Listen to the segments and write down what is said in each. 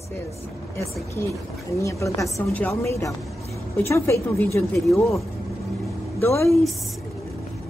vocês essa aqui, a minha plantação de almeirão. Eu tinha feito um vídeo anterior, dois,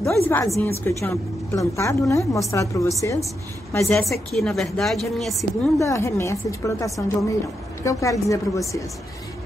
dois vasinhos que eu tinha plantado, né? Mostrado para vocês. Mas essa aqui, na verdade, é a minha segunda remessa de plantação de almeirão. O que eu quero dizer para vocês?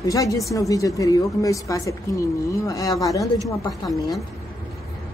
Eu já disse no vídeo anterior que meu espaço é pequenininho, é a varanda de um apartamento.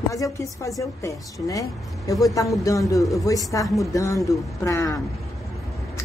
Mas eu quis fazer o teste, né? Eu vou estar mudando, eu vou estar mudando para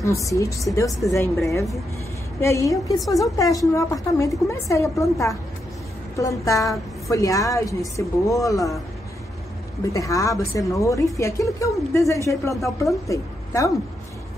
um sítio, se Deus quiser, em breve. E aí eu quis fazer o teste no meu apartamento e comecei a plantar. Plantar folhagem, cebola, beterraba, cenoura, enfim, aquilo que eu desejei plantar, eu plantei. Então,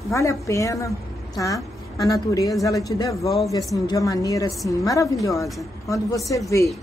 vale a pena, tá? A natureza, ela te devolve, assim, de uma maneira, assim, maravilhosa. Quando você vê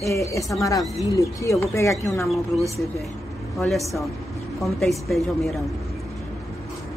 é, essa maravilha aqui, eu vou pegar aqui um na mão pra você ver. Olha só, como tá esse pé de almeirão,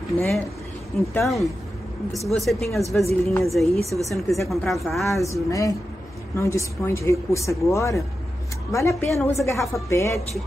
né? Então, se você tem as vasilhinhas aí, se você não quiser comprar vaso, né? Não dispõe de recurso agora, vale a pena, usa garrafa PET,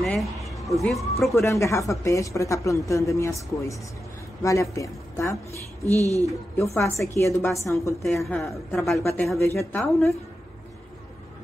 né? Eu vivo procurando garrafa PET para estar tá plantando as minhas coisas. Vale a pena, tá? E eu faço aqui adubação com terra, trabalho com a terra vegetal, né?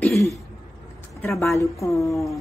trabalho com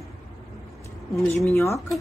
uns de minhoca.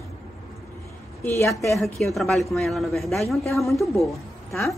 E a terra que eu trabalho com ela, na verdade, é uma terra muito boa, tá?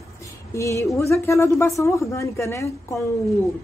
E usa aquela adubação orgânica, né? Com o,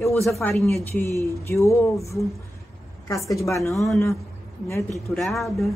eu uso a farinha de, de ovo, casca de banana, né? Triturada.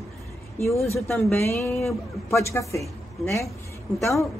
E uso também pó de café, né? Então,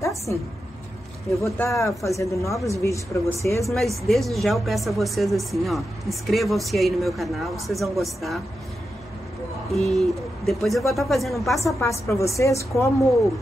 tá assim. Eu vou estar tá fazendo novos vídeos para vocês, mas desde já eu peço a vocês assim, ó, inscrevam-se aí no meu canal, vocês vão gostar. E depois eu vou estar fazendo um passo a passo para vocês como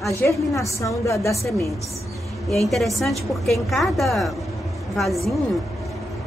a germinação da, das sementes. E é interessante porque em cada vasinho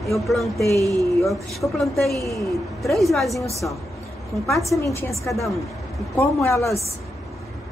eu plantei, eu acho que eu plantei três vasinhos só, com quatro sementinhas cada um. E como elas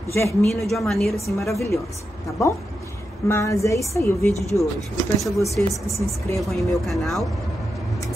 germinam de uma maneira assim maravilhosa, tá bom? Mas é isso aí o vídeo de hoje. Eu peço a vocês que se inscrevam em meu canal.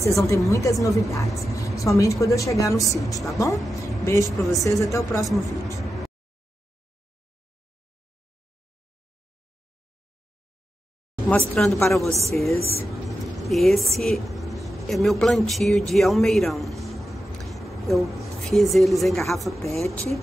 Vocês vão ter muitas novidades, somente quando eu chegar no sítio, tá bom? Beijo para vocês, até o próximo vídeo. mostrando para vocês esse é meu plantio de almeirão. Eu fiz eles em garrafa PET.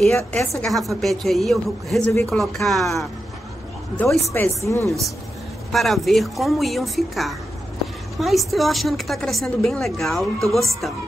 E essa garrafa PET aí eu resolvi colocar dois pezinhos para ver como iam ficar. Mas tô achando que tá crescendo bem legal, tô gostando,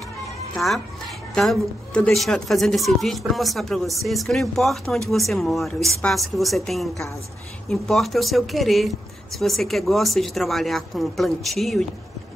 tá? Então eu tô deixando, fazendo esse vídeo para mostrar para vocês que não importa onde você mora, o espaço que você tem em casa, importa é o seu querer. Se você quer gosta de trabalhar com plantio,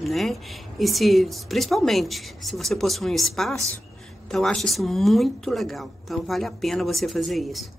né? E se principalmente se você possui um espaço, então eu acho isso muito legal. Então vale a pena você fazer isso.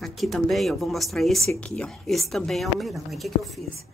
Aqui também, ó, vou mostrar esse aqui, ó. Esse também é almeirão. O que que eu fiz?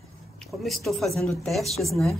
Como estou fazendo testes, né?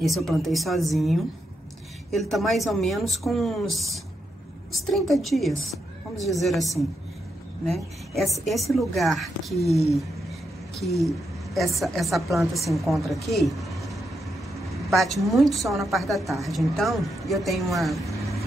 Esse eu plantei sozinho. Ele tá mais ou menos com uns, uns 30 dias, vamos dizer assim, né? Esse, esse lugar que que essa, essa planta se encontra aqui, bate muito sol na parte da tarde. Então, eu tenho uma,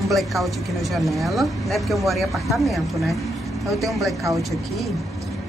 um blackout aqui na janela, né? Porque eu moro em apartamento, né? Então, eu tenho um blackout aqui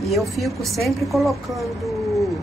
e eu fico sempre colocando,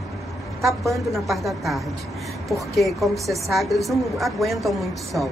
tapando na parte da tarde. Porque, como você sabe, eles não aguentam muito sol.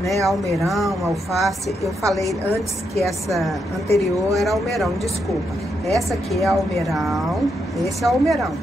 Né, almeirão, alface, eu falei antes que essa anterior era almeirão, desculpa. Essa aqui é almeirão, esse é almeirão.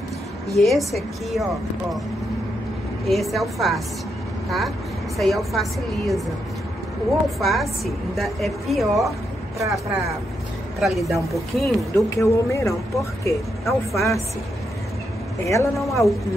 E esse aqui, ó, ó, esse é alface, tá? Isso aí é alface lisa. O alface ainda é pior pra lidar um pouquinho do que o almeirão. Por quê? Alface, ela não,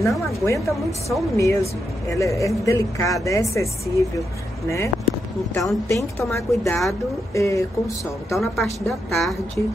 não aguenta muito sol mesmo. Ela é delicada, é acessível, né? Então, tem que tomar cuidado é, com o sol. Então, na parte da tarde,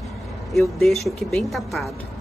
eu deixo aqui bem tapado.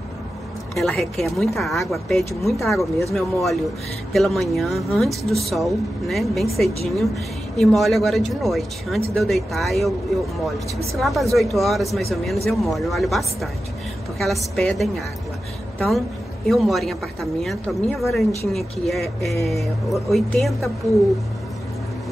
Ela requer muita água, pede muita água mesmo. Eu molho pela manhã, antes do sol, né? Bem cedinho. E molho agora de noite. Antes de eu deitar, eu, eu molho. Tipo, se lá para as 8 horas, mais ou menos, eu molho. Eu molho bastante, porque elas pedem água. Então, eu moro em apartamento. A minha varandinha aqui é, é 80 por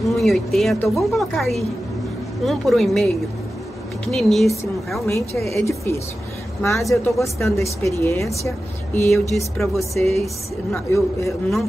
1,80. Vamos colocar aí um por 1,5 pequeniníssimo, realmente é, é, difícil. Mas eu tô gostando da experiência e eu disse para vocês, eu, eu não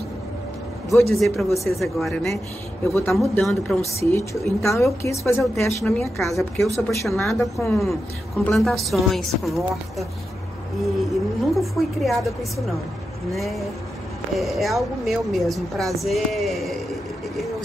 vou dizer para vocês agora, né? Eu vou estar tá mudando para um sítio, então eu quis fazer o teste na minha casa, porque eu sou apaixonada com, com plantações, com horta, e, e nunca fui criada com isso não, né? É, é algo meu mesmo, prazer, eu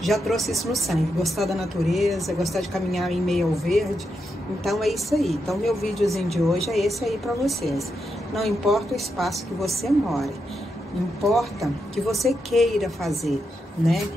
já trouxe isso no sangue, gostar da natureza, gostar de caminhar em meio ao verde, então é isso aí. Então meu videozinho de hoje é esse aí para vocês. Não importa o espaço que você mora, Importa que você queira fazer, né?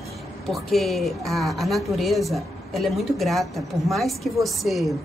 Porque a, a natureza, ela é muito grata. Por mais que você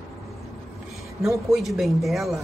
não cuide bem dela,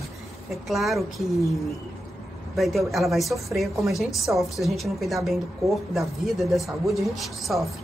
é claro que vai ter, ela vai sofrer como a gente sofre. Se a gente não cuidar bem do corpo, da vida, da saúde, a gente sofre.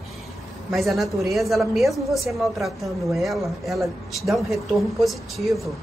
Mas a natureza, ela mesmo você maltratando ela, ela te dá um retorno positivo,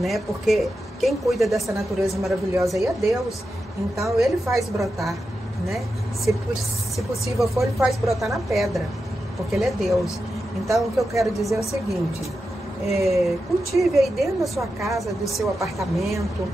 né? Porque quem cuida dessa natureza maravilhosa aí é Deus. Então ele faz brotar, né? Se, se possível for, ele faz brotar na pedra, porque ele é Deus. Então o que eu quero dizer é o seguinte: é, cultive aí dentro da sua casa, do seu apartamento,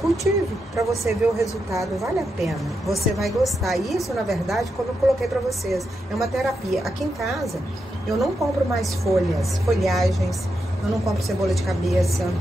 cultive para você ver o resultado, vale a pena, você vai gostar. Isso, na verdade, como eu coloquei para vocês, é uma terapia. Aqui em casa, eu não compro mais folhas, folhagens, eu não compro cebola de cabeça,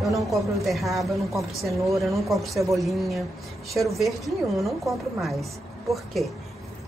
eu não compro beterraba, eu não compro cenoura, eu não compro cebolinha, cheiro verde nenhum, eu não compro mais. Por quê?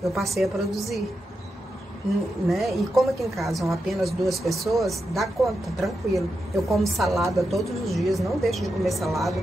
Eu passei a produzir. Né? E como aqui em casa são apenas duas pessoas, dá conta, tranquilo. Eu como salada todos os dias, não deixo de comer salada.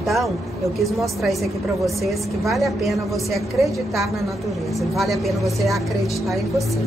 Então, eu quis mostrar isso aqui para vocês, que vale a pena você acreditar na natureza, vale a pena você acreditar em você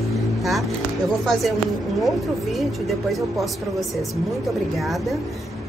tá? Eu vou fazer um, um outro vídeo e depois eu posto para vocês. Muito obrigada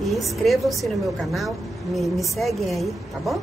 e inscrevam-se no meu canal, me, me seguem aí, tá bom?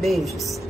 Beijos!